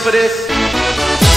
sofres.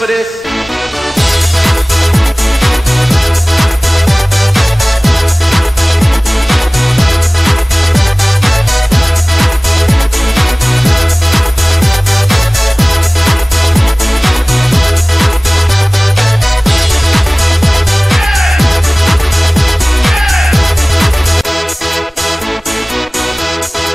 For this?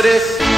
For this?